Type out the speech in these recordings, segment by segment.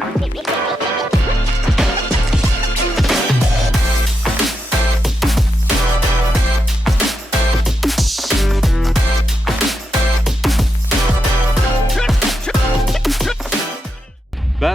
Ben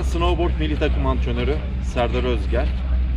snowboard milli takım antrenörü Serdar Özger.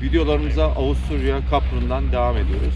Videolarımıza Avusturya Kaprun'dan devam ediyoruz.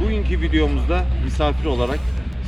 Bugünkü videomuzda misafir olarak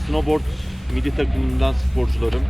snowboard milli takımından sporcularım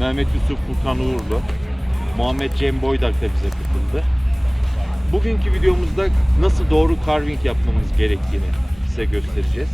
Mehmet Yusuf Furkan Uğurlu, Muhammed Cem Boydak da bize katıldı. Bugünkü videomuzda nasıl doğru carving yapmamız gerektiğini size göstereceğiz.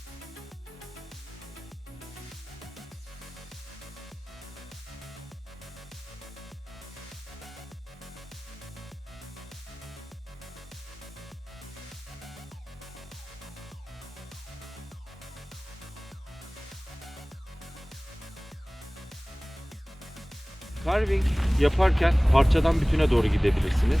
Carving yaparken parçadan bütüne doğru gidebilirsiniz.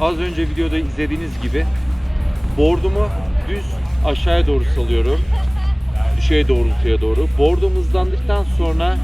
Az önce videoda izlediğiniz gibi bordumu düz aşağıya doğru salıyorum. Düşey doğrultuya doğru. Bordum hızlandıktan sonra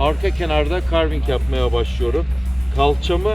arka kenarda carving yapmaya başlıyorum. Kalçamı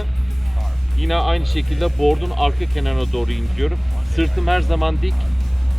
yine aynı şekilde bordun arka kenarına doğru indiriyorum. Sırtım her zaman dik,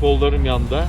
kollarım yanda.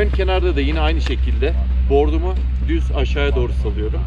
Ön kenarda da yine aynı şekilde bordumu düz aşağıya doğru salıyorum.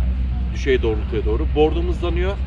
Düşey doğrultuya doğru. Bordum hızlanıyor.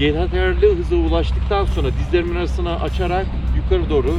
Yeterli hıza ulaştıktan sonra dizlerimin arasına açarak yukarı doğru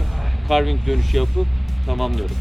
carving dönüşü yapıp tamamlıyorum.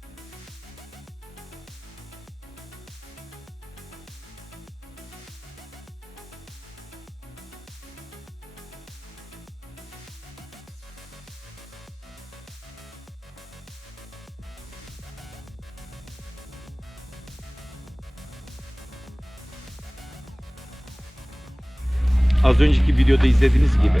Az önceki videoda izlediğiniz gibi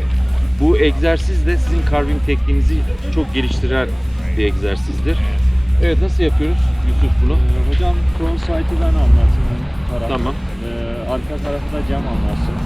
bu egzersiz de sizin carving tekniğinizi çok geliştiren bir egzersizdir. Evet nasıl yapıyoruz Yusuf bunu? Ee, Hocam frontside'ı ben anlatayım ön taraf. Tamam. Ee, arka tarafı da cam anlatsın.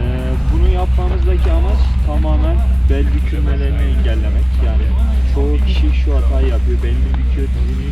Ee, bunu yapmamızdaki amaç tamamen bel bükülmelerini engellemek. Yani çoğu kişi şu hatayı yapıyor. Belini büküyor, dizini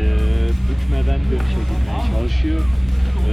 e, bükmeden dönüşe gitmeye çalışıyor. Ee,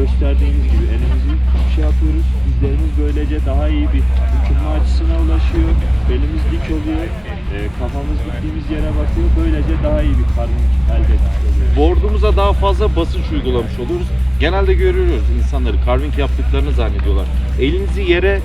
gösterdiğimiz gibi elimizi şey yapıyoruz. Dizlerimiz böylece daha iyi bir bükülme açısına ulaşıyor. Belimiz dik oluyor. Ee, kafamız gittiğimiz yere bakıyor. Böylece daha iyi bir karnın elde etmiş oluyoruz. Bordumuza daha fazla basınç uygulamış oluruz. Genelde görüyoruz insanları carving yaptıklarını zannediyorlar. Elinizi yere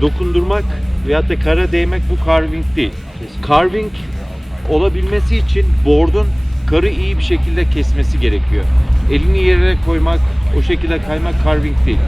dokundurmak veyahut da kara değmek bu carving değil. Carving olabilmesi için board'un karı iyi bir şekilde kesmesi gerekiyor. Elini yere koymak, o şekilde kaymak carving değil.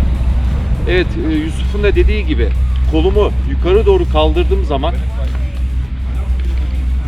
Evet, e, Yusuf'un da dediği gibi kolumu yukarı doğru kaldırdığım zaman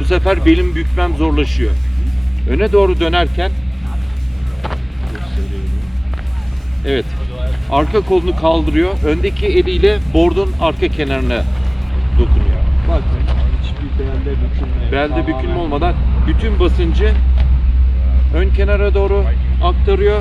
bu sefer belim bükmem zorlaşıyor. Öne doğru dönerken evet arka kolunu kaldırıyor. Öndeki eliyle bordun arka kenarına dokunuyor. Bakın hiçbir belde bükülme. Belde bükülme olmadan bütün basıncı ön kenara doğru aktarıyor.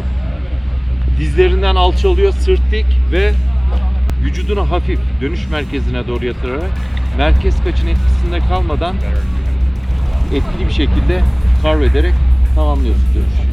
Dizlerinden alçalıyor, sırt dik ve vücudunu hafif dönüş merkezine doğru yatırarak merkez kaçın etkisinde kalmadan etkili bir şekilde carve ederek tamamlıyorsunuz dönüşü.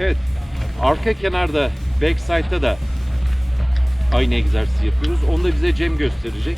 Evet. Arka kenarda backside'da da aynı egzersizi yapıyoruz. Onu da bize Cem gösterecek.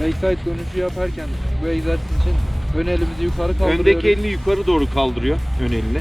Backside dönüşü yaparken bu egzersiz için ön elimizi yukarı kaldırıyoruz. Öndeki elini yukarı doğru kaldırıyor ön elini.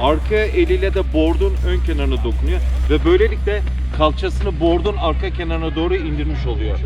Arka eliyle de board'un ön kenarına dokunuyor ve böylelikle kalçasını board'un arka kenarına doğru indirmiş oluyor.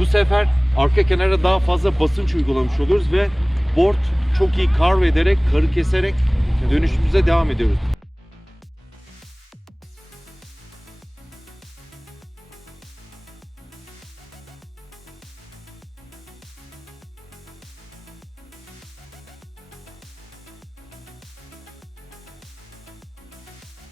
Bu sefer arka kenara daha fazla basınç uygulamış oluyoruz ve board çok iyi carve ederek, karı keserek dönüşümüze devam ediyoruz.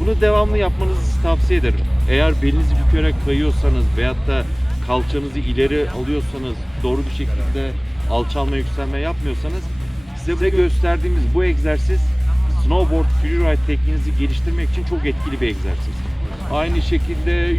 Bunu devamlı yapmanızı tavsiye ederim. Eğer belinizi bükerek kayıyorsanız veyahut da kalçanızı ileri alıyorsanız doğru bir şekilde alçalma yükselme yapmıyorsanız size gösterdiğimiz bu egzersiz snowboard freeride tekniğinizi geliştirmek için çok etkili bir egzersiz. Aynı şekilde e,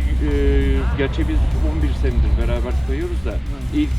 gerçi biz 11 senedir beraber kayıyoruz da ilk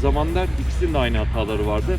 zamanlar ikisinin de aynı hataları vardı.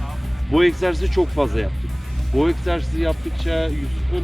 Bu egzersizi çok fazla yaptık. Bu egzersizi yaptıkça Yusuf'un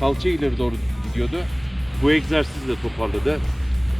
kalça ileri doğru gidiyordu. Bu egzersiz de toparladı.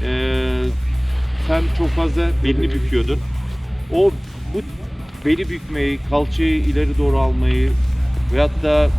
Ee, sen çok fazla belini büküyordun. O bu beli bükmeyi, kalçayı ileri doğru almayı veyahut da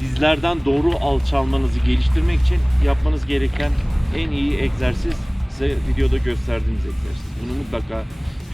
dizlerden doğru alçalmanızı geliştirmek için yapmanız gereken en iyi egzersiz size videoda gösterdiğimiz egzersiz. Bunu mutlaka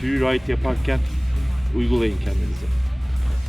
freeride yaparken uygulayın kendinize.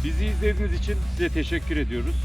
Bizi izlediğiniz için size teşekkür ediyoruz.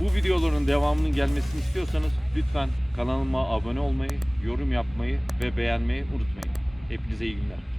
Bu videoların devamının gelmesini istiyorsanız lütfen kanalıma abone olmayı, yorum yapmayı ve beğenmeyi unutmayın. Hepinize iyi günler.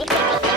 Yeah.